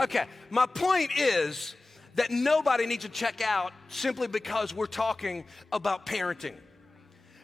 Okay, my point is that nobody needs to check out simply because we're talking about parenting.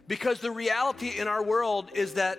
Because the reality in our world is that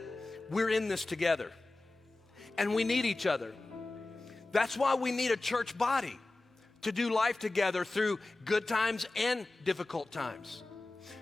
we're in this together and we need each other. That's why we need a church body to do life together through good times and difficult times.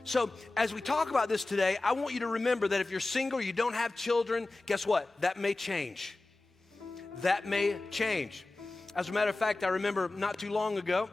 So, as we talk about this today, I want you to remember that if you're single, you don't have children, guess what? That may change. That may change. As a matter of fact, I remember not too long ago,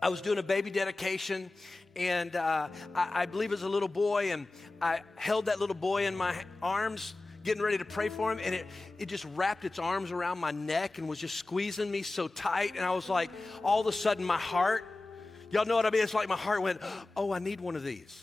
I was doing a baby dedication, and uh, I, I believe it was a little boy, and I held that little boy in my arms getting ready to pray for him, and it, it just wrapped its arms around my neck and was just squeezing me so tight. And I was like, all of a sudden, my heart, y'all know what I mean? It's like my heart went, oh, I need one of these.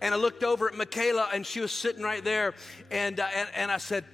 And I looked over at Michaela, and she was sitting right there, and, uh, and, and I said,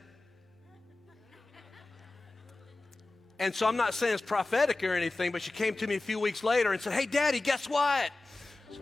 And so I'm not saying it's prophetic or anything, but she came to me a few weeks later and said, Hey, Daddy, guess what?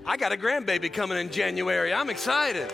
I got a grandbaby coming in January. I'm excited.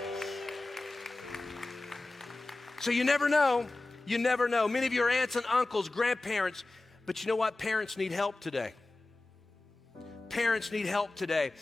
So you never know. You never know. Many of your aunts and uncles, grandparents, but you know what? Parents need help today. Parents need help today.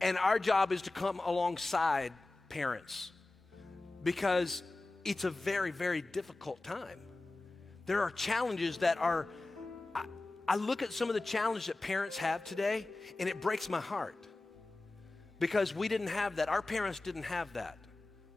And our job is to come alongside parents because it's a very, very difficult time. There are challenges that are, I, look at some of the challenges that parents have today, and it breaks my heart because we didn't have that. Our parents didn't have that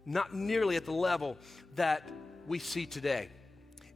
not nearly at the level that we see today.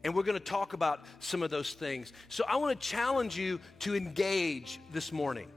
And we're going to talk about some of those things. So I want to challenge you to engage this morning.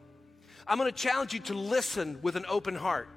I'm going to challenge you to listen with an open heart.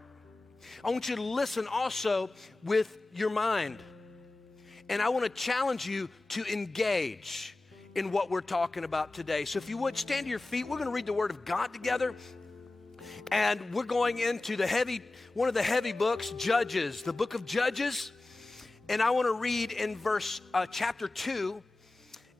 I want you to listen also with your mind. And I want to challenge you to engage in what we're talking about today. So if you would stand to your feet, we're going to read the Word of God together. And we're going into the heavy, one of the heavy books, Judges, the book of Judges. And I want to read in verse, uh, chapter 2,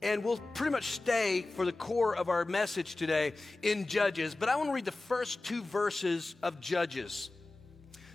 and we'll pretty much stay for the core of our message today in Judges. But I want to read the first two verses of Judges.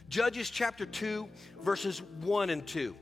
Judges chapter 2, verses 1 and 2.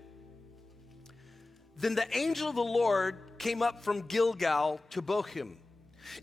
Then the angel of the Lord came up from Gilgal to Bochim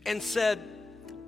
and said,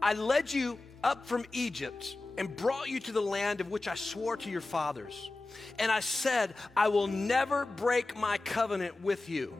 I led you up from Egypt and brought you to the land of which I swore to your fathers. And I said, I will never break my covenant with you.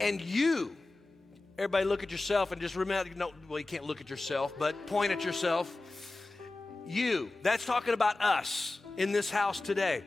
And you, everybody look at yourself and just remember, no, well, you can't look at yourself, but point at yourself. You, that's talking about us in this house today.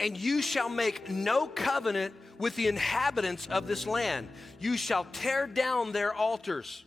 And you shall make no covenant with the inhabitants of this land. You shall tear down their altars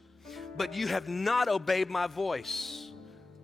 but you have not obeyed my voice.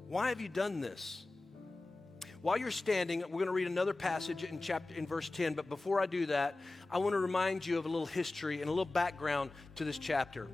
Why have you done this? While you're standing, we're going to read another passage in chapter in verse 10, but before I do that, I want to remind you of a little history and a little background to this chapter.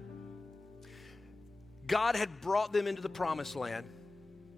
God had brought them into the promised land,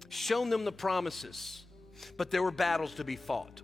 shown them the promises, but there were battles to be fought.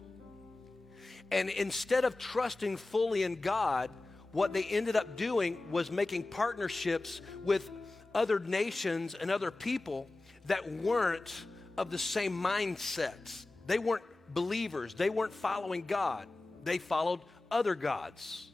And instead of trusting fully in God, what they ended up doing was making partnerships with other nations and other people that weren't of the same mindset. They weren't believers, they weren't following God, they followed other gods.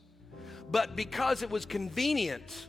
But because it was convenient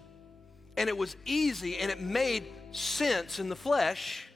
and it was easy and it made sense in the flesh,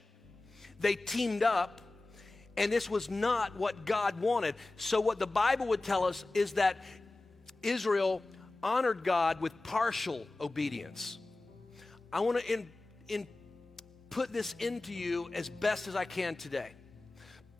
they teamed up and this was not what God wanted. So, what the Bible would tell us is that Israel honored God with partial obedience. I want to in, in put this into you as best as I can today.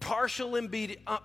Partial, uh,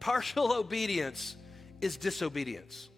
partial obedience is disobedience.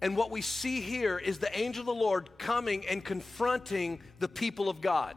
And what we see here is the angel of the Lord coming and confronting the people of God.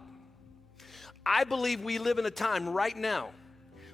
I believe we live in a time right now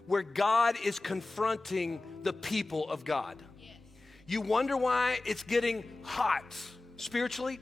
where God is confronting the people of God. Yes. You wonder why it's getting hot spiritually?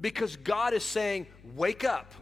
Because God is saying, wake up.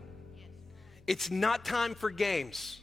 It's not time for games.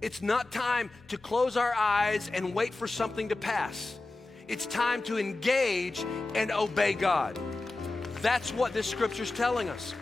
It's not time to close our eyes and wait for something to pass. It's time to engage and obey God. That's what this scripture is telling us.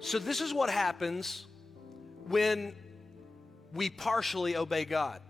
So, this is what happens when we partially obey God.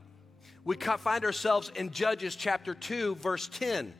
We find ourselves in Judges chapter 2, verse 10.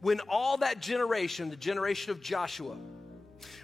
when all that generation, the generation of Joshua,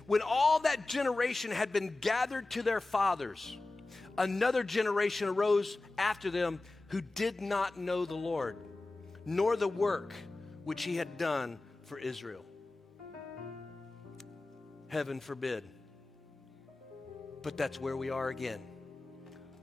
when all that generation had been gathered to their fathers, another generation arose after them who did not know the Lord, nor the work which he had done for Israel. Heaven forbid. But that's where we are again.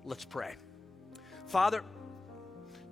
Let's pray. Father,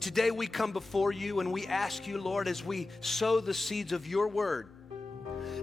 today we come before you and we ask you, Lord, as we sow the seeds of your word,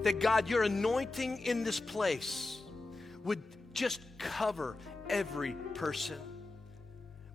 that God, your anointing in this place would just cover every person.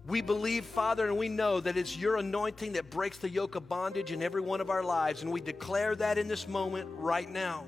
We believe, Father, and we know that it's your anointing that breaks the yoke of bondage in every one of our lives, and we declare that in this moment right now.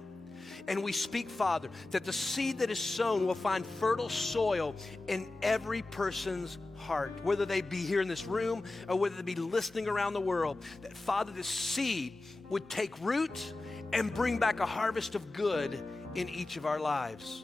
And we speak, Father, that the seed that is sown will find fertile soil in every person's heart, whether they be here in this room or whether they be listening around the world. That, Father, the seed would take root and bring back a harvest of good in each of our lives.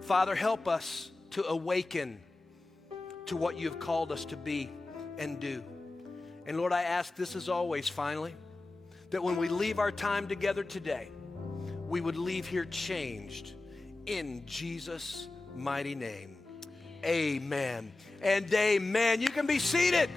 Father, help us to awaken to what you have called us to be and do. And Lord, I ask this as always, finally, that when we leave our time together today, we would leave here changed in Jesus' mighty name. Amen and amen. You can be seated.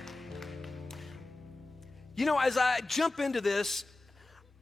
You know, as I jump into this,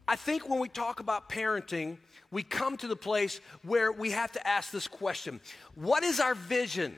I think when we talk about parenting, we come to the place where we have to ask this question What is our vision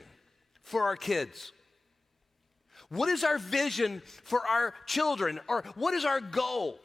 for our kids? What is our vision for our children? Or what is our goal?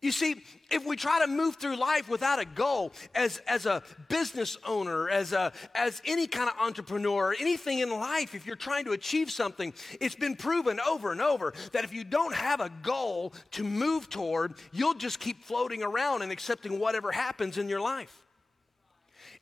You see, if we try to move through life without a goal, as, as a business owner, as, a, as any kind of entrepreneur, anything in life, if you're trying to achieve something, it's been proven over and over that if you don't have a goal to move toward, you'll just keep floating around and accepting whatever happens in your life.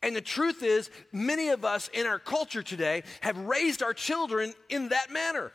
And the truth is, many of us in our culture today have raised our children in that manner.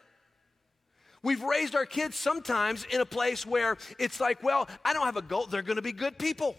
We've raised our kids sometimes in a place where it's like, well, I don't have a goal. They're going to be good people.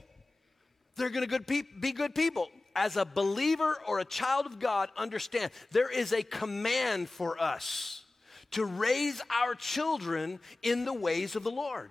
They're going to be good people. As a believer or a child of God, understand there is a command for us to raise our children in the ways of the Lord.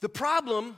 The problem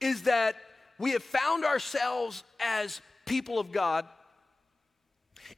is that we have found ourselves as people of God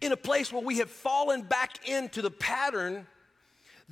in a place where we have fallen back into the pattern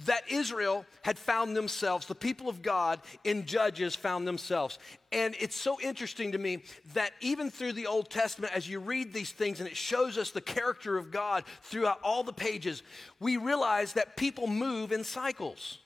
that Israel had found themselves, the people of God in Judges found themselves. And it's so interesting to me that even through the Old Testament, as you read these things and it shows us the character of God throughout all the pages, we realize that people move in cycles.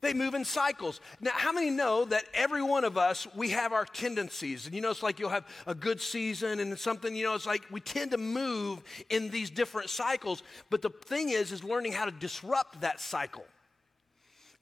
They move in cycles. Now, how many know that every one of us, we have our tendencies? And you know, it's like you'll have a good season and something, you know, it's like we tend to move in these different cycles. But the thing is, is learning how to disrupt that cycle.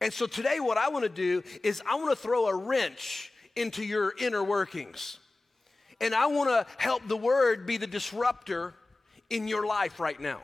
And so today, what I want to do is I want to throw a wrench into your inner workings. And I want to help the word be the disruptor in your life right now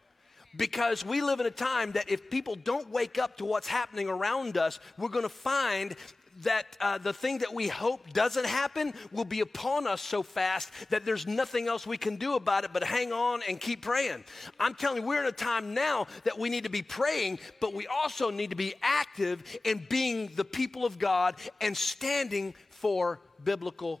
because we live in a time that if people don't wake up to what's happening around us, we're going to find that uh, the thing that we hope doesn't happen will be upon us so fast that there's nothing else we can do about it but hang on and keep praying. I'm telling you, we're in a time now that we need to be praying, but we also need to be active in being the people of God and standing for biblical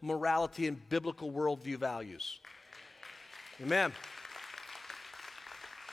morality and biblical worldview values. Amen.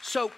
So,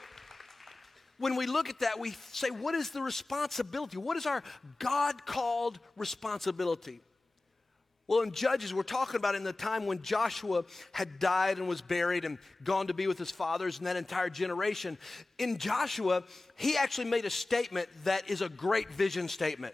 when we look at that, we say, what is the responsibility? What is our God called responsibility? Well, in Judges, we're talking about in the time when Joshua had died and was buried and gone to be with his fathers and that entire generation. In Joshua, he actually made a statement that is a great vision statement.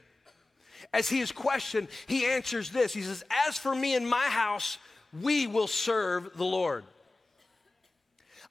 As he is questioned, he answers this He says, As for me and my house, we will serve the Lord.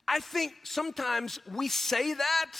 I think sometimes we say that,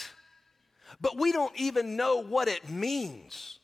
but we don't even know what it means.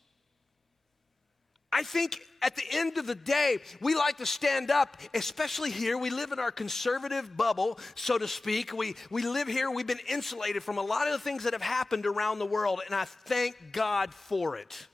I think at the end of the day, we like to stand up, especially here. We live in our conservative bubble, so to speak. We, we live here, we've been insulated from a lot of the things that have happened around the world, and I thank God for it.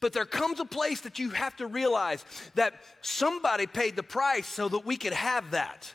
But there comes a place that you have to realize that somebody paid the price so that we could have that.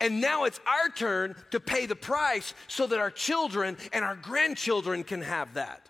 And now it's our turn to pay the price so that our children and our grandchildren can have that.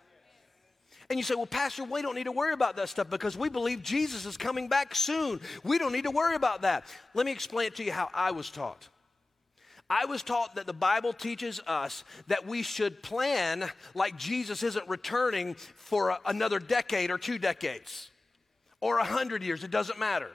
And you say, well, Pastor, we don't need to worry about that stuff because we believe Jesus is coming back soon. We don't need to worry about that. Let me explain it to you how I was taught. I was taught that the Bible teaches us that we should plan like Jesus isn't returning for a, another decade or two decades or a hundred years, it doesn't matter.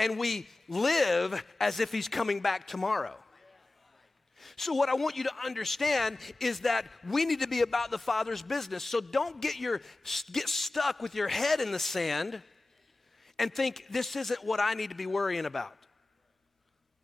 And we live as if he's coming back tomorrow. So, what I want you to understand is that we need to be about the Father's business. So, don't get, your, get stuck with your head in the sand and think, this isn't what I need to be worrying about.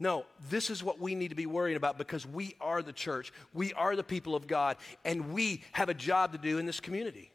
No, this is what we need to be worrying about because we are the church. We are the people of God, and we have a job to do in this community.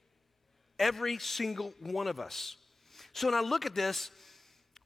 Every single one of us. So, when I look at this,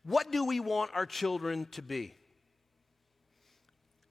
what do we want our children to be?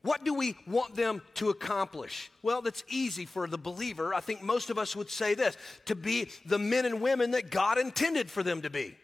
What do we want them to accomplish? Well, that's easy for the believer. I think most of us would say this to be the men and women that God intended for them to be.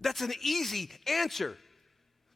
That's an easy answer.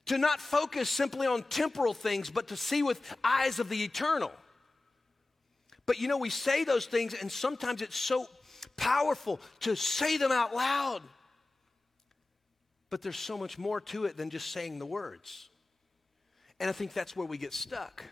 To not focus simply on temporal things, but to see with eyes of the eternal. But you know, we say those things, and sometimes it's so powerful to say them out loud. But there's so much more to it than just saying the words. And I think that's where we get stuck.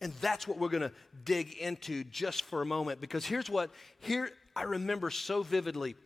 And that's what we're going to dig into just for a moment because here's what here I remember so vividly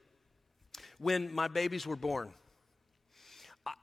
when my babies were born.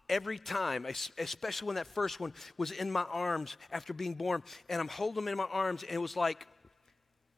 every time, especially when that first one was in my arms after being born, and I'm holding them in my arms, and it was like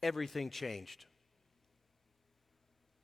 everything changed.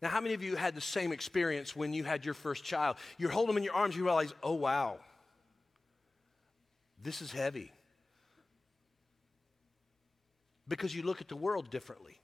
Now, how many of you had the same experience when you had your first child? You're holding them in your arms, you realize, oh, wow, this is heavy. Because you look at the world differently.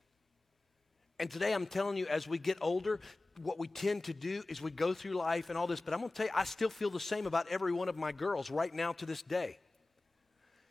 And today I'm telling you, as we get older, what we tend to do is we go through life and all this, but I'm gonna tell you, I still feel the same about every one of my girls right now to this day.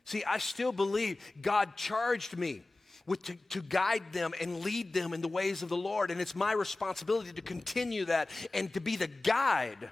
See, I still believe God charged me with to, to, guide them and lead them in the ways of the Lord, and it's my responsibility to continue that and to be the guide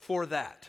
for that.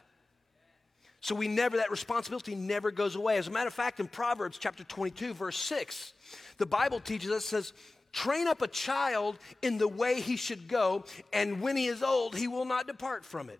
So we never, that responsibility never goes away. As a matter of fact, in Proverbs chapter 22, verse 6, the Bible teaches us, says, train up a child in the way he should go, and when he is old, he will not depart from it.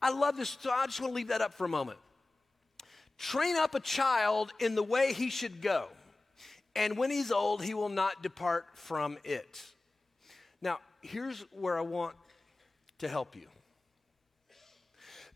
I love this, so I just want to leave that up for a moment. Train up a child in the way he should go, and when he's old, he will not depart from it. Now, here's where I want to help you.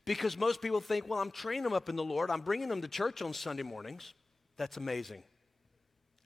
Because most people think, well, I'm training them up in the Lord, I'm bringing them to church on Sunday mornings. That's amazing.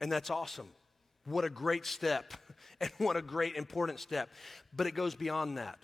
And that's awesome. What a great step, and what a great important step. But it goes beyond that.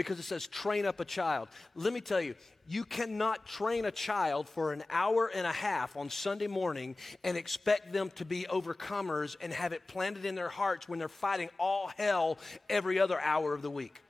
Because it says, train up a child. Let me tell you, you cannot train a child for an hour and a half on Sunday morning and expect them to be overcomers and have it planted in their hearts when they're fighting all hell every other hour of the week.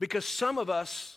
Because some of us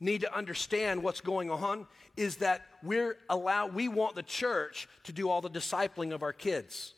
need to understand what's going on is that we're allowed, we want the church to do all the discipling of our kids.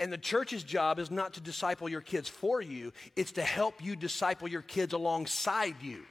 And the church's job is not to disciple your kids for you, it's to help you disciple your kids alongside you.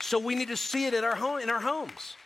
So we need to see it in our home in our homes.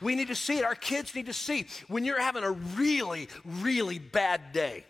We need to see it. Our kids need to see when you're having a really, really bad day.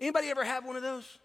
Anybody ever have one of those?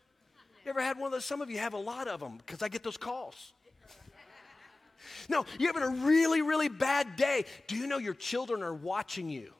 You ever had one of those? Some of you have a lot of them because I get those calls. No, you're having a really, really bad day. Do you know your children are watching you?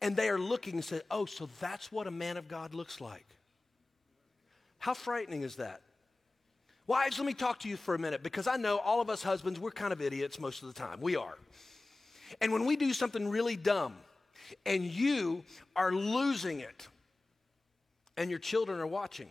And they are looking and say, oh, so that's what a man of God looks like. How frightening is that? Wives, let me talk to you for a minute because I know all of us husbands, we're kind of idiots most of the time. We are. And when we do something really dumb and you are losing it and your children are watching,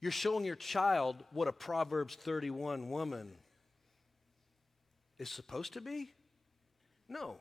you're showing your child what a Proverbs 31 woman is supposed to be? No.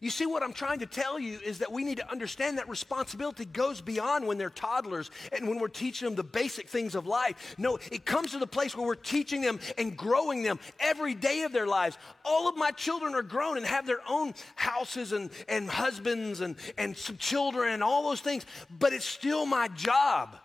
You see, what I'm trying to tell you is that we need to understand that responsibility goes beyond when they're toddlers and when we're teaching them the basic things of life. No, it comes to the place where we're teaching them and growing them every day of their lives. All of my children are grown and have their own houses and, and husbands and, and some children and all those things, but it's still my job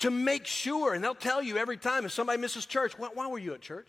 to make sure, and they'll tell you every time if somebody misses church, why, why were you at church?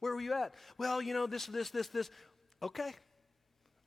Where were you at? Well, you know, this, this, this, this. Okay.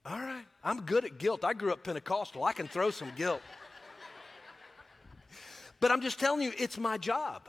All right. I'm good at guilt. I grew up Pentecostal. I can throw some guilt. But I'm just telling you, it's my job.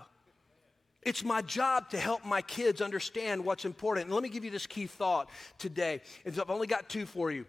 It's my job to help my kids understand what's important. And let me give you this key thought today. I've only got two for you.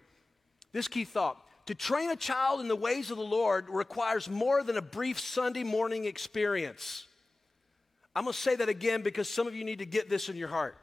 This key thought to train a child in the ways of the Lord requires more than a brief Sunday morning experience. I'm going to say that again because some of you need to get this in your heart.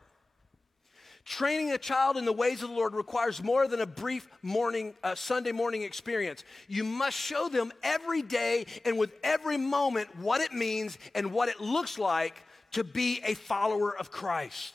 Training a child in the ways of the Lord requires more than a brief morning, uh, Sunday morning experience. You must show them every day and with every moment what it means and what it looks like to be a follower of Christ.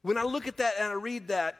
When I look at that and I read that,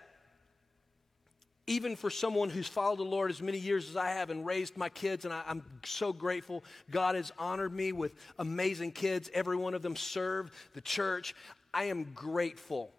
even for someone who's followed the Lord as many years as I have and raised my kids, and I, am so grateful. God has honored me with amazing kids. Every one of them served the church. I am grateful.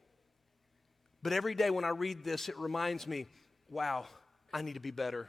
But every day when I read this, it reminds me wow, I need to be better.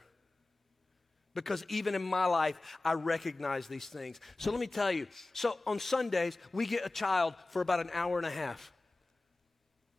Because even in my life, I recognize these things. So let me tell you. So on Sundays, we get a child for about an hour and a half.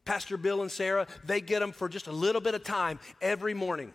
Pastor Bill and Sarah, they get them for just a little bit of time every morning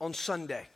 on Sunday.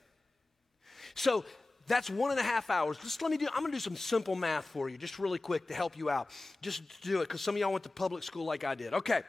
So that's one and a half hours. Just let me do, I'm gonna do some simple math for you, just really quick to help you out. Just to do it, because some of y'all went to public school like I did. Okay.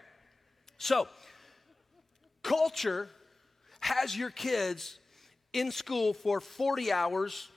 So, culture has your kids in school for 40 hours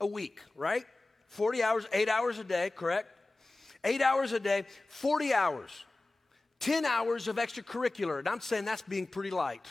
a week, right? 40 hours, eight hours a day, correct? Eight hours a day, 40 hours. 10 hours of extracurricular, and I'm saying that's being pretty light.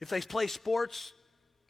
If they play sports,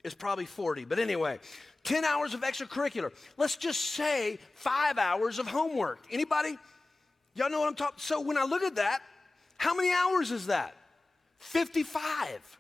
it's probably 40. But anyway, 10 hours of extracurricular. Let's just say five hours of homework. Anybody? Y'all know what I'm talking? So when I look at that, how many hours is that? 55.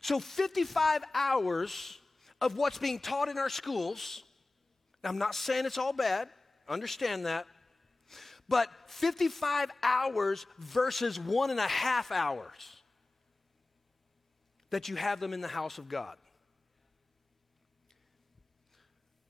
So 55 hours of what's being taught in our schools. Now, I'm not saying it's all bad. Understand that. But 55 hours versus one and a half hours that you have them in the house of God.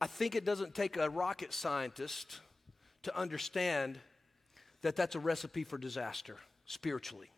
I think it doesn't take a rocket scientist to understand that that's a recipe for disaster spiritually.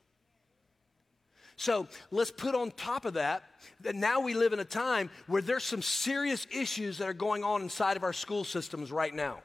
So let's put on top of that that now we live in a time where there's some serious issues that are going on inside of our school systems right now.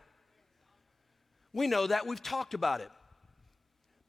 We know that. We've talked about it.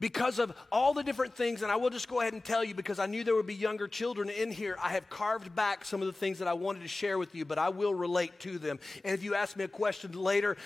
Because of all the different things, and I will just go ahead and tell you because I knew there would be younger children in here, I have carved back some of the things that I wanted to share with you, but I will relate to them. And if you ask me a question later,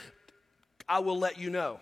I will let you know.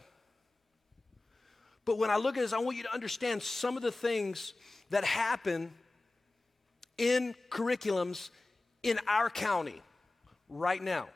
But when I look at this, I want you to understand some of the things that happen in curriculums in our county right now.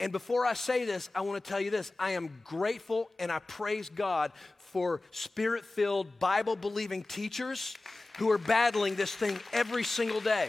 And before I say this, I want to tell you this I am grateful and I praise God for spirit filled, Bible believing teachers who are battling this thing every single day.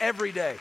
Every day.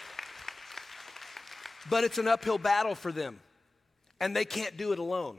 But it's an uphill battle for them, and they can't do it alone.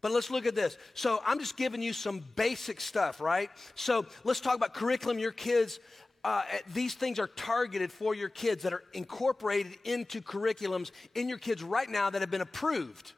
But let's look at this. So I'm just giving you some basic stuff, right? So let's talk about curriculum your kids uh, these things are targeted for your kids that are incorporated into curriculums in your kids right now that have been approved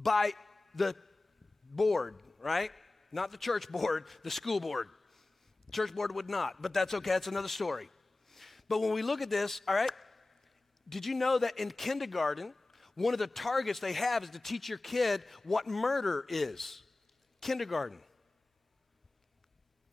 by the board, right? Not the church board, the school board. Church board would not, but that's okay, that's another story. But when we look at this, all right, did you know that in kindergarten, one of the targets they have is to teach your kid what murder is? Kindergarten.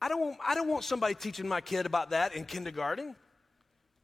I don't want, I don't want somebody teaching my kid about that in kindergarten,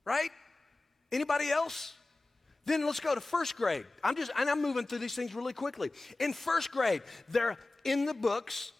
right? Anybody else? Then let's go to first grade. I'm just, and I'm moving through these things really quickly. In first grade, they're in the books,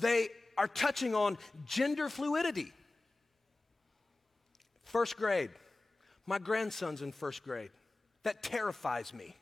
they are touching on gender fluidity. First grade. My grandson's in first grade. That terrifies me.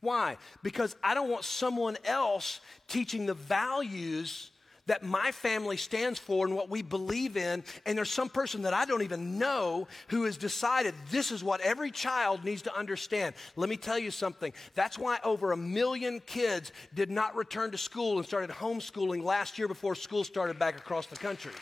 Why? Because I don't want someone else teaching the values that my family stands for and what we believe in, and there's some person that I don't even know who has decided this is what every child needs to understand. Let me tell you something. That's why over a million kids did not return to school and started homeschooling last year before school started back across the country.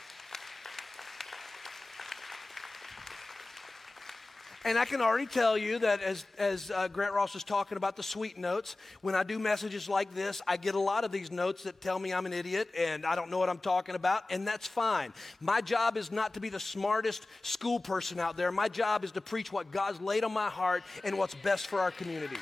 And I can already tell you that as, as uh, Grant Ross was talking about the sweet notes, when I do messages like this, I get a lot of these notes that tell me I'm an idiot and I don't know what I'm talking about, and that's fine. My job is not to be the smartest school person out there. My job is to preach what God's laid on my heart and what's best for our community.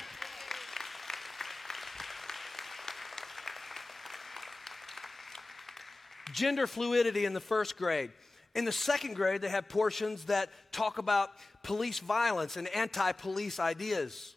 Gender fluidity in the first grade. In the second grade, they have portions that talk about police violence and anti police ideas.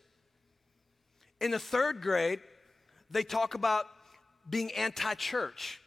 In the third grade, they talk about being anti church.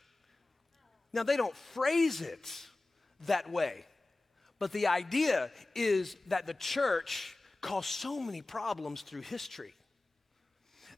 Now, they don't phrase it that way, but the idea is that the church caused so many problems through history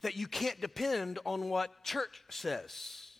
that you can't depend on what church says.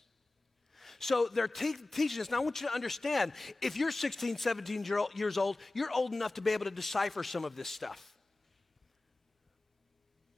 So they're te- teaching us. Now, I want you to understand if you're 16, 17 years old, you're old enough to be able to decipher some of this stuff.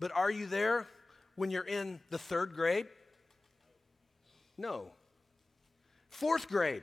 But are you there when you're in the third grade? No. Fourth grade,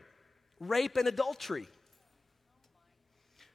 rape and adultery.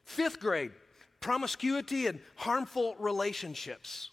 Fifth grade, promiscuity and harmful relationships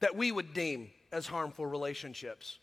that we would deem as harmful relationships.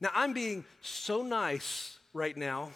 Now, I'm being so nice right now.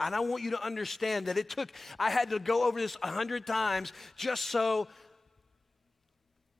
And I want you to understand that it took, I had to go over this a hundred times just so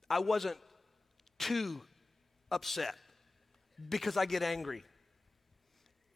I wasn't too upset because I get angry.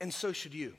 And so should you.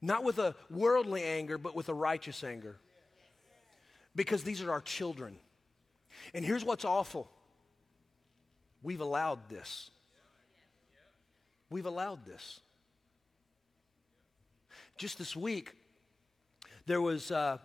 Not with a worldly anger, but with a righteous anger. Because these are our children. And here's what's awful we've allowed this. We've allowed this. Just this week, there was uh,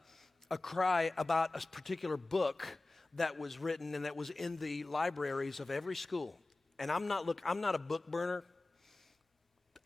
a cry about a particular book that was written and that was in the libraries of every school. And I'm not look, I'm not a book burner.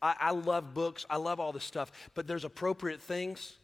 I, I love books. I love all this stuff. But there's appropriate things.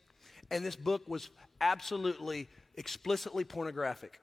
And this book was absolutely explicitly pornographic.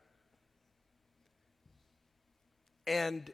And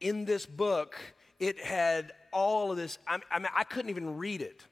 in this book, it had all of this. I, mean, I couldn't even read it.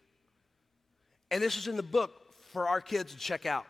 And this was in the book for our kids to check out.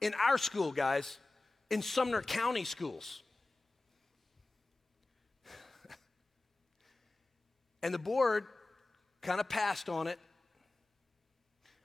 In our school, guys, in Sumner County schools. and the board kind of passed on it.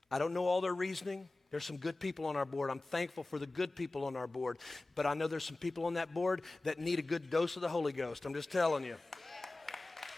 I don't know all their reasoning. There's some good people on our board. I'm thankful for the good people on our board. But I know there's some people on that board that need a good dose of the Holy Ghost. I'm just telling you.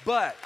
But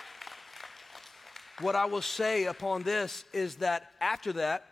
what I will say upon this is that after that,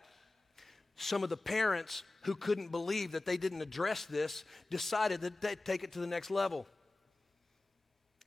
some of the parents who couldn't believe that they didn't address this decided that they'd take it to the next level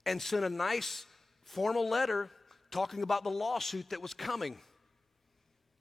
and sent a nice formal letter talking about the lawsuit that was coming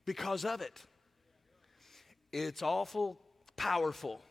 because of it. It's awful powerful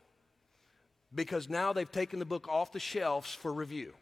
because now they've taken the book off the shelves for review.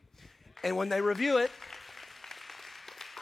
And when they review it,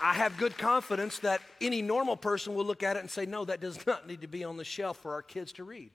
I have good confidence that any normal person will look at it and say, no, that does not need to be on the shelf for our kids to read.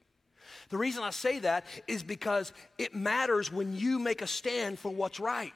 The reason I say that is because it matters when you make a stand for what's right.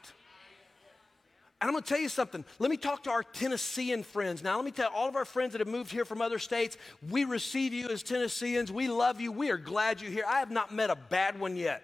And I'm to tell you something. Let me talk to our Tennessean friends. Now, let me tell all of our friends that have moved here from other states, we receive you as Tennesseans. We love you. We are glad you're here. I have not met a bad one yet.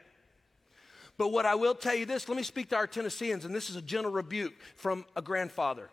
But what I will tell you this, let me speak to our Tennesseans, and this is a gentle rebuke from a grandfather.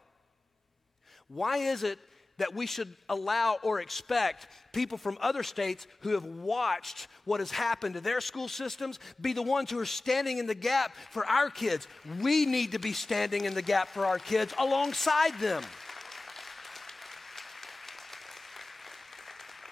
Why is it that we should allow or expect people from other states who have watched what has happened to their school systems be the ones who are standing in the gap for our kids? We need to be standing in the gap for our kids alongside them.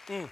Mm.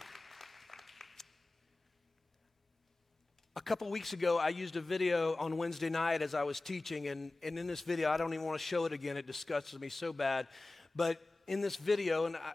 A couple weeks ago, I used a video on Wednesday night as I was teaching, and, and in this video, I don't even want to show it again. It disgusts me so bad. But in this video, and I,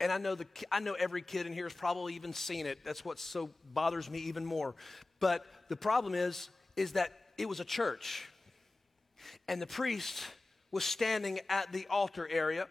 and I know the I know every kid in here has probably even seen it. That's what so bothers me even more. But the problem is, is that it was a church, and the priest was standing at the altar area,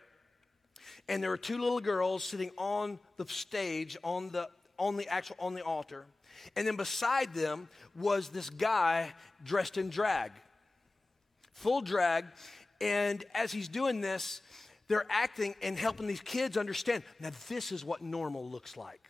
and there were two little girls sitting on the stage on the on the actual on the altar, and then beside them was this guy dressed in drag, full drag, and as he's doing this, they're acting and helping these kids understand now, this is what normal looks like.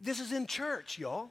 This is in church, y'all.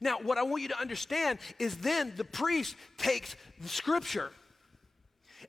Now, what I want you to understand is then the priest takes the scripture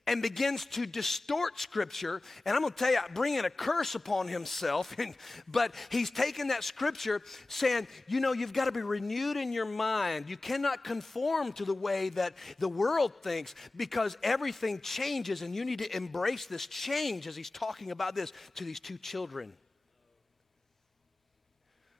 and begins to distort scripture. And I'm going to tell you, bringing a curse upon himself. And, but he's taking that scripture saying, you know, you've got to be renewed in your mind. You cannot conform to the way that the world thinks because everything changes and you need to embrace this change as he's talking about this to these two children.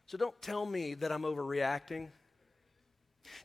So don't tell me that I'm overreacting.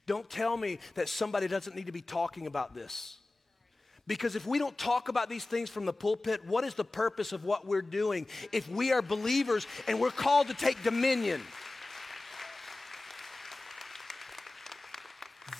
Don't tell me that somebody doesn't need to be talking about this. Because if we don't talk about these things from the pulpit, what is the purpose of what we're doing if we are believers and we're called to take dominion?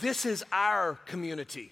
This is our community.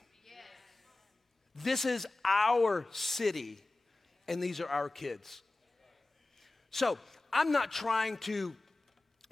This is our city, and these are our kids. So, I'm not trying to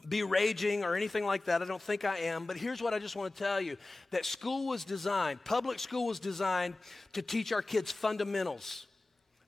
be raging or anything like that. I don't think I am. But here's what I just want to tell you that school was designed, public school was designed to teach our kids fundamentals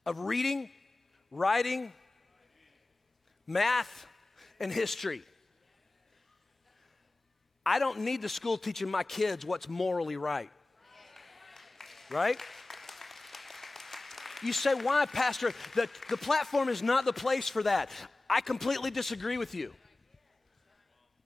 of reading, writing, math, and history. I don't need the school teaching my kids what's morally right. Right? You say, why, Pastor? The, the platform is not the place for that. I completely disagree with you.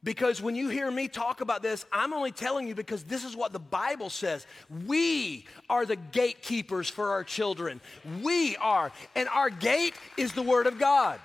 Because when you hear me talk about this, I'm only telling you because this is what the Bible says. We are the gatekeepers for our children. We are. And our gate is the Word of God.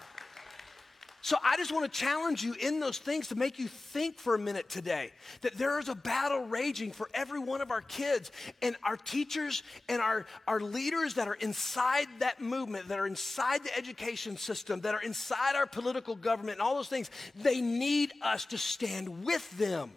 So I just want to challenge you in those things to make you think for a minute today that there is a battle raging for every one of our kids and our teachers and our, our leaders that are inside that movement, that are inside the education system, that are inside our political government and all those things. They need us to stand with them.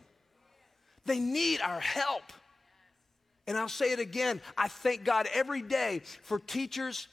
They need our help. And I'll say it again I thank God every day for teachers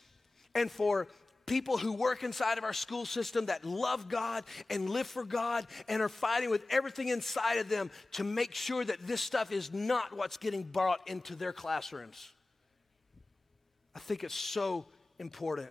and for people who work inside of our school system that love God and live for God and are fighting with everything inside of them to make sure that this stuff is not what's getting brought into their classrooms. I think it's so important.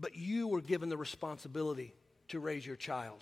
But you were given the responsibility to raise your child.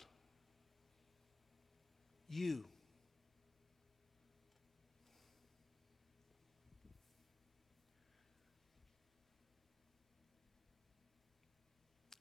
You.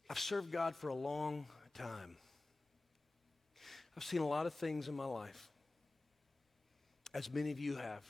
I've served God for a long time. I've seen a lot of things in my life, as many of you have.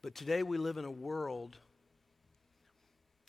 But today we live in a world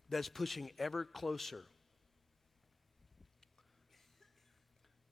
that's pushing ever closer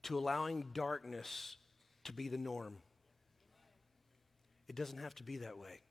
to allowing darkness to be the norm. It doesn't have to be that way.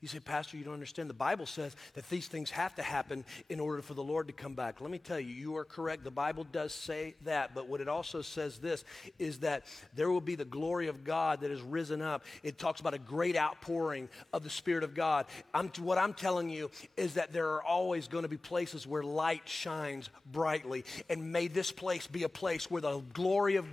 You say, Pastor, you don't understand. The Bible says that these things have to happen in order for the Lord to come back. Let me tell you, you are correct. The Bible does say that. But what it also says this is that there will be the glory of God that has risen up. It talks about a great outpouring of the Spirit of God. I'm, what I'm telling you is that there are always going to be places where light shines brightly. And may this place be a place where the glory of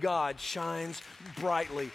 God shines brightly.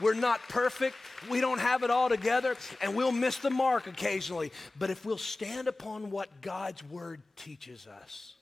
We're not perfect. We don't have it all together, and we'll miss the mark occasionally. But if we'll stand upon what God's word teaches us.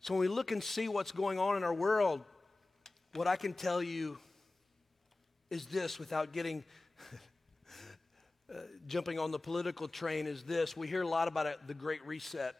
So when we look and see what's going on in our world, what I can tell you is this without getting uh, jumping on the political train is this. We hear a lot about the Great Reset.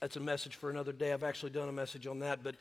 That's a message for another day. I've actually done a message on that. But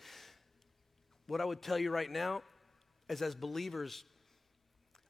what I would tell you right now as as believers,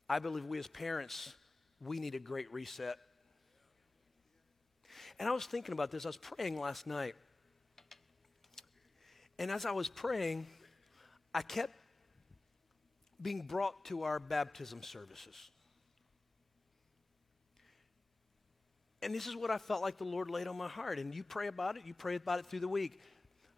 I believe we as parents, we need a great reset. And I was thinking about this. I was praying last night. And as I was praying, I kept being brought to our baptism services. And this is what I felt like the Lord laid on my heart. And you pray about it, you pray about it through the week.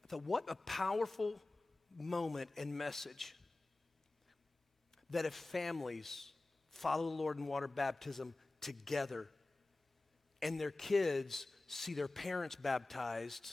I thought, what a powerful moment and message that if families follow the Lord in water baptism together and their kids see their parents baptized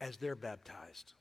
as they're baptized.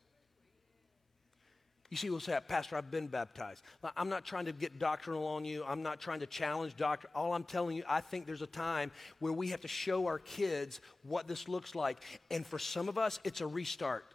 You see, we'll say, Pastor, I've been baptized. I'm not trying to get doctrinal on you. I'm not trying to challenge doctrine. All I'm telling you, I think there's a time where we have to show our kids what this looks like. And for some of us, it's a restart.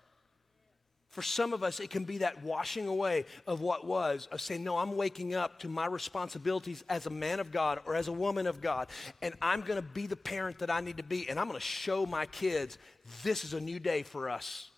For some of us, it can be that washing away of what was, of saying, No, I'm waking up to my responsibilities as a man of God or as a woman of God, and I'm gonna be the parent that I need to be, and I'm gonna show my kids this is a new day for us.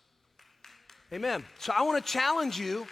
Amen. So I wanna challenge you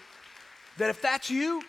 that if that's you,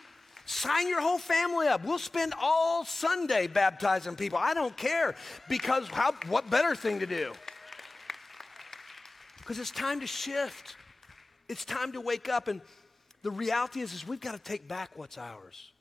sign your whole family up. We'll spend all Sunday baptizing people. I don't care because how, what better thing to do? Because it's time to shift. It's time to wake up. And the reality is, is we've got to take back what's ours.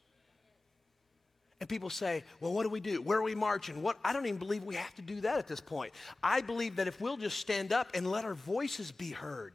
And people say, well, what do we do? Where are we marching? What? I don't even believe we have to do that at this point. I believe that if we'll just stand up and let our voices be heard,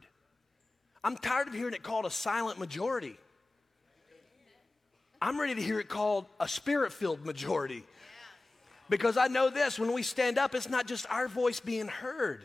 I'm tired of hearing it called a silent majority. I'm ready to hear it called a spirit filled majority. Because I know this when we stand up, it's not just our voice being heard,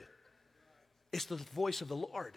it's the voice of the Lord.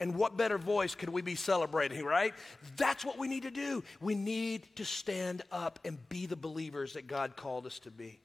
And what better voice could we be celebrating, right? That's what we need to do. We need to stand up and be the believers that God called us to be.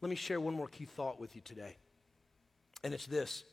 Let me share one more key thought with you today. And it's this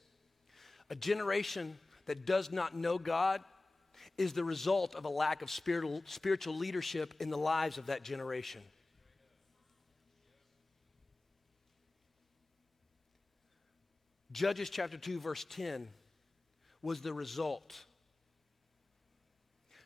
a generation that does not know God is the result of a lack of spiritual, spiritual leadership in the lives of that generation. Judges chapter 2, verse 10 was the result.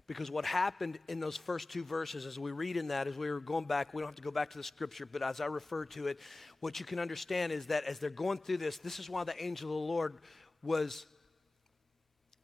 Because what happened in those first two verses, as we read in that, as we were going back, we don't have to go back to the scripture, but as I refer to it, what you can understand is that as they're going through this, this is why the angel of the Lord was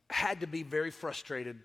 had to be very frustrated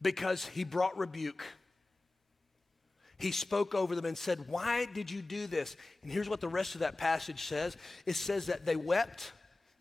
because he brought rebuke. He spoke over them and said, Why did you do this? And here's what the rest of that passage says it says that they wept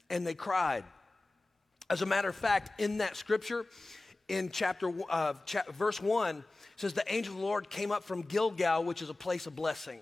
and they cried. As a matter of fact, in that scripture, in chapter uh, cha- verse 1, says the angel of the Lord came up from Gilgal, which is a place of blessing,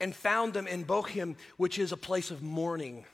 and found them in Bochim, which is a place of mourning.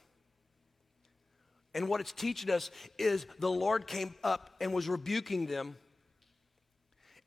And what it's teaching us is the Lord came up and was rebuking them,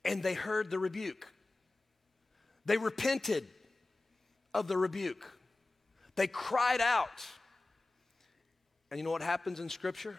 and they heard the rebuke. They repented of the rebuke. They cried out. And you know what happens in Scripture?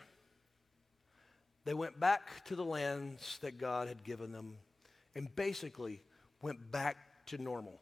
They went back to the lands that God had given them and basically went back to normal.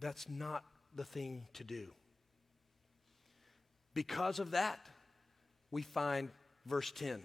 That's not the thing to do. Because of that, we find verse 10.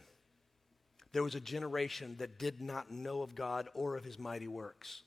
There was a generation that did not know of God or of his mighty works.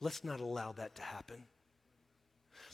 Let's not allow that to happen.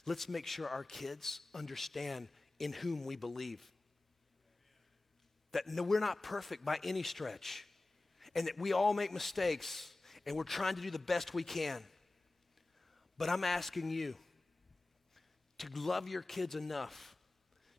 Let's make sure our kids understand in whom we believe. That no, we're not perfect by any stretch, and that we all make mistakes, and we're trying to do the best we can. But I'm asking you to love your kids enough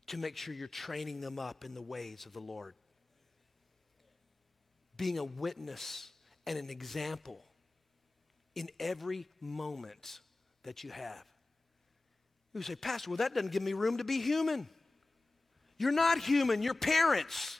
to make sure you're training them up in the ways of the Lord. Being a witness and an example in every moment that you have. You say, Pastor, well, that doesn't give me room to be human. You're not human, you're parents.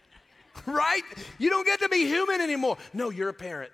right? You don't get to be human anymore. No, you're a parent.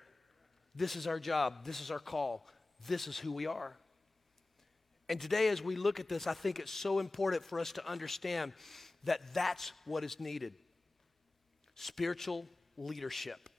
This is our job, this is our call, this is who we are. And today, as we look at this, I think it's so important for us to understand that that's what is needed spiritual leadership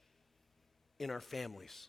in our families.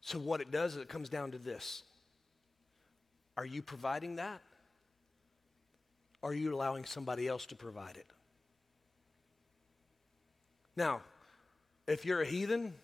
So, what it does is it comes down to this Are you providing that? Or are you allowing somebody else to provide it? Now, if you're a heathen,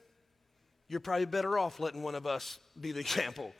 you're probably better off letting one of us be the example.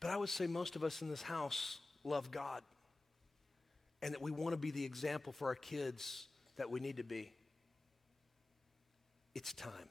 But I would say most of us in this house love God and that we want to be the example for our kids that we need to be. It's time.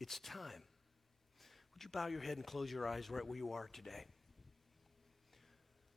It's time. Would you bow your head and close your eyes right where you are today?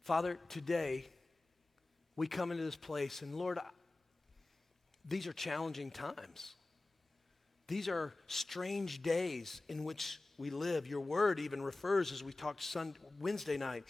Father, today we come into this place, and Lord, these are challenging times. These are strange days in which we live. Your word even refers, as we talked Sunday, Wednesday night,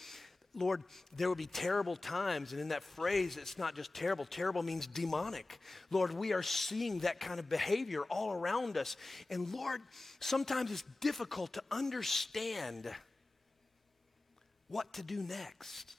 Lord, there will be terrible times. And in that phrase, it's not just terrible, terrible means demonic. Lord, we are seeing that kind of behavior all around us. And Lord, sometimes it's difficult to understand what to do next.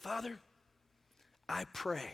Father, I pray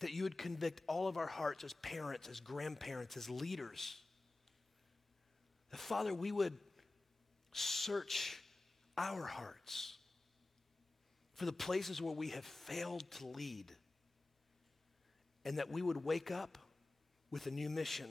that you would convict all of our hearts as parents, as grandparents, as leaders. That, Father, we would search our hearts for the places where we have failed to lead, and that we would wake up with a new mission,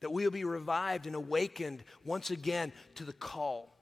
that we will be revived and awakened once again to the call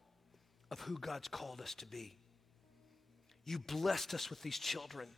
of who God's called us to be. You blessed us with these children.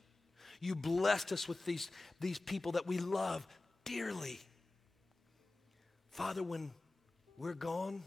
You blessed us with these, these people that we love dearly. Father, when we're gone,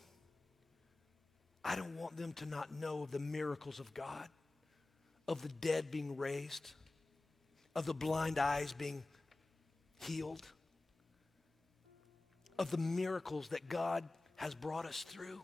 I don't want them to not know of the miracles of God, of the dead being raised, of the blind eyes being healed, of the miracles that God has brought us through.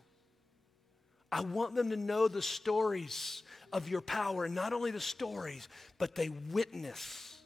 I want them to know the stories of your power, and not only the stories, but they witness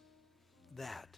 that.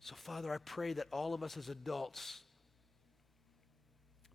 So, Father, I pray that all of us as adults,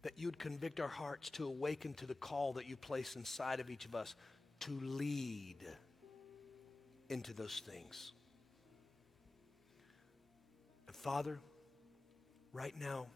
that you would convict our hearts to awaken to the call that you place inside of each of us to lead into those things. And Father, right now,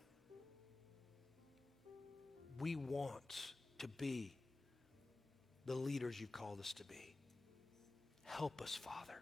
we want to be the leaders you've called us to be. Help us, Father.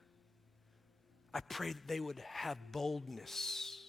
I pray that they would have boldness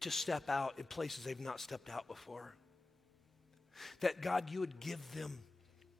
to step out in places they've not stepped out before. That God, you would give them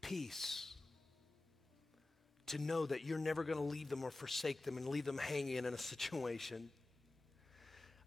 peace to know that you're never going to leave them or forsake them and leave them hanging in a situation.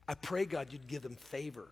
I pray, God, you'd give them favor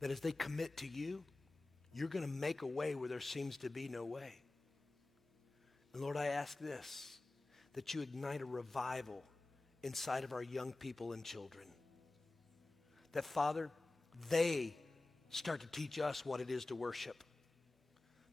that as they commit to you, you're going to make a way where there seems to be no way. And Lord, I ask this that you ignite a revival inside of our young people and children. That, Father, they start to teach us what it is to worship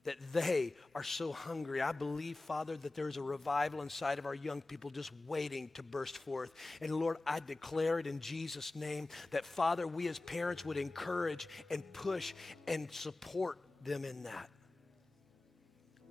that they are so hungry. I believe, Father, that there's a revival inside of our young people just waiting to burst forth. And Lord, I declare it in Jesus' name that, Father, we as parents would encourage and push and support them in that.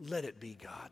Let it be, God.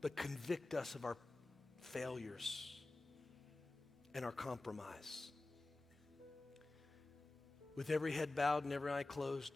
But convict us of our failures and our compromise. With every head bowed and every eye closed,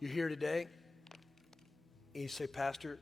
you're here today, and you say, Pastor,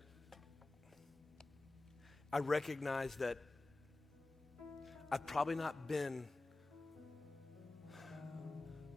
I recognize that I've probably not been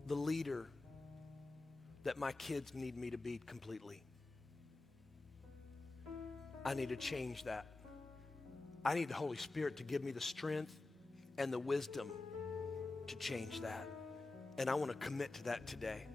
the leader that my kids need me to be completely. I need to change that. I need the Holy Spirit to give me the strength and the wisdom to change that. And I want to commit to that today.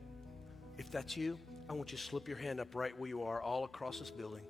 If that's you, I want you to slip your hand up right where you are, all across this building.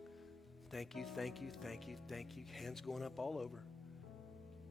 Thank you, thank you, thank you, thank you. Hands going up all over.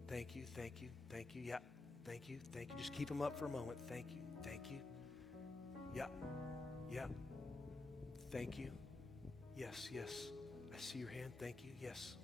Thank you, thank you, thank you. Yeah, thank you, thank you. Just keep them up for a moment. Thank you, thank you. Yeah, yeah. Thank you. Yes, yes. I see your hand. Thank you. Yes.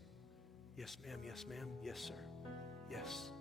Yes, ma'am. Yes, ma'am. Yes, sir. Yes.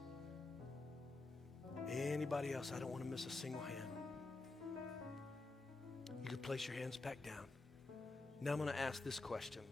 Anybody else? I don't want to miss a single hand. You can place your hands back down. Now I'm going to ask this question.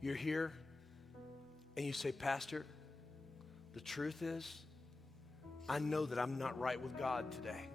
You're here and you say, Pastor, the truth is, I know that I'm not right with God today.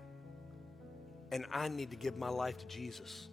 And I need to give my life to Jesus.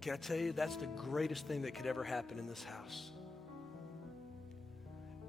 Can I tell you, that's the greatest thing that could ever happen in this house.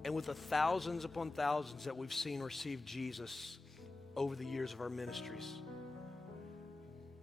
And with the thousands upon thousands that we've seen receive Jesus over the years of our ministries,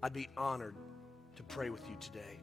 I'd be honored to pray with you today.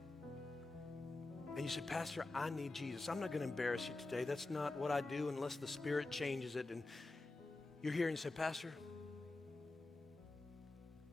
And you said, Pastor, I need Jesus. I'm not going to embarrass you today. That's not what I do unless the Spirit changes it. And you're here and you say, Pastor,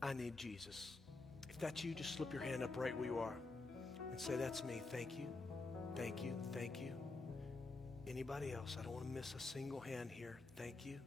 I need Jesus. If that's you, just slip your hand up right where you are and say, That's me. Thank you. Thank you. Thank you. Anybody else? I don't want to miss a single hand here. Thank you.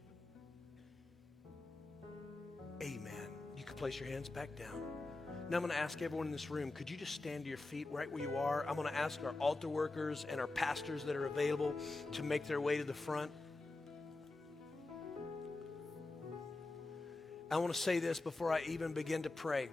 Amen. You can place your hands back down. Now I'm going to ask everyone in this room, could you just stand to your feet right where you are? I'm going to ask our altar workers and our pastors that are available to make their way to the front. I want to say this before I even begin to pray.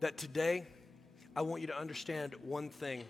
that today I want you to understand one thing.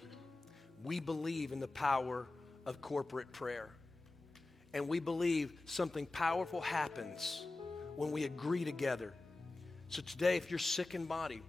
We believe in the power of corporate prayer. And we believe something powerful happens when we agree together. So today, if you're sick in body,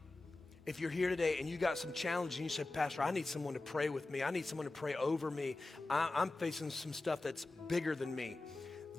if you're here today and you got some challenge and you said, Pastor, I need someone to pray with me. I need someone to pray over me. I, am facing some stuff that's bigger than me.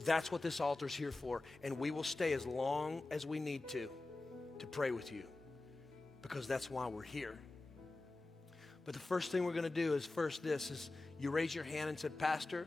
That's what this altar's here for. And we will stay as long as we need to to pray with you because that's why we're here. But the first thing we're going to do is first this is you raise your hand and said, Pastor,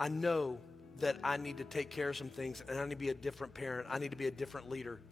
I know that I need to take care of some things and I need to be a different parent. I need to be a different leader.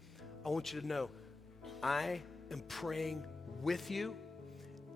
I want you to know I am praying with you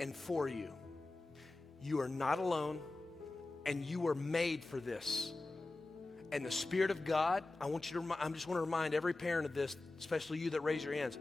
and for you. You are not alone and you are made for this. And the Spirit of God, I want you to I just want to remind every parent of this, especially you that raise your hands.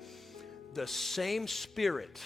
The same Spirit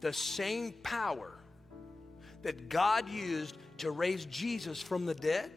the same power that God used to raise Jesus from the dead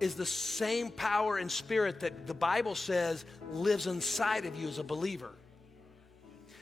is the same power and spirit that the Bible says lives inside of you as a believer.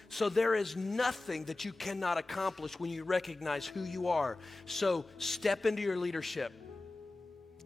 So there is nothing that you cannot accomplish when you recognize who you are. So step into your leadership.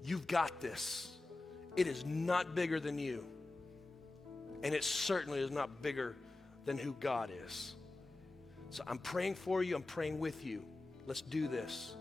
You've got this. It is not bigger than you. And it certainly is not bigger than who God is. So I'm praying for you, I'm praying with you. Let's do this.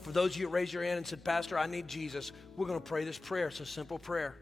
For those of you that raised your hand and said, Pastor, I need Jesus, we're going to pray this prayer. It's a simple prayer.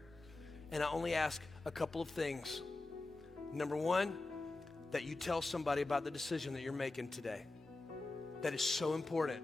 And I only ask a couple of things. Number one, that you tell somebody about the decision that you're making today. That is so important.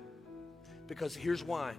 Because here's why.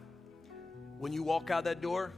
When you walk out that door,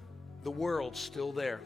the world's still there.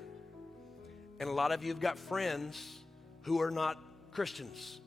And a lot of you have got friends who are not Christians.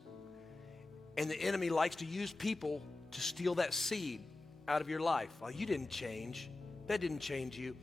And the enemy likes to use people to steal that seed out of your life. Well, you didn't change. That didn't change you.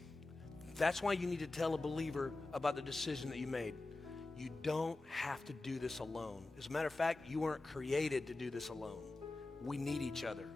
That's why you need to tell a believer about the decision that you made. You don't have to do this alone. As a matter of fact, you weren't created to do this alone. We need each other.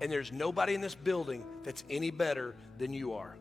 And there's nobody in this building that's any better than you are.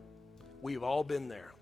We've all been there.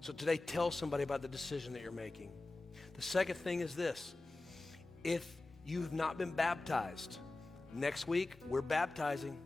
So today, tell somebody about the decision that you're making. The second thing is this if you've not been baptized, next week we're baptizing.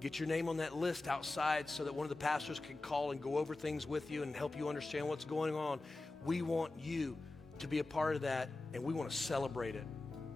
Get your name on that list outside so that one of the pastors can call and go over things with you and help you understand what's going on. We want you to be a part of that and we want to celebrate it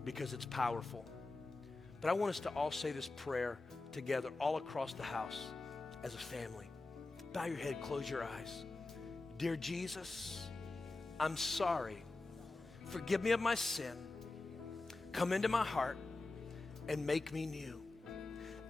because it's powerful. But I want us to all say this prayer together all across the house as a family. Bow your head, close your eyes. Dear Jesus, I'm sorry. Forgive me of my sin. Come into my heart and make me new.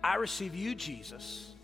I receive you, Jesus,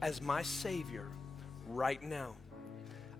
as my Savior right now.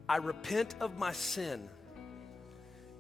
I repent of my sin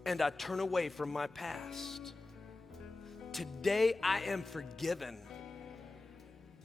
and I turn away from my past. Today I am forgiven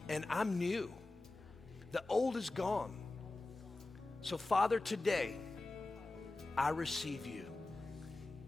and I'm new. The old is gone. So, Father, today I receive you.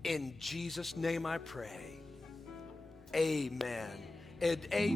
In Jesus' name I pray. Amen. And a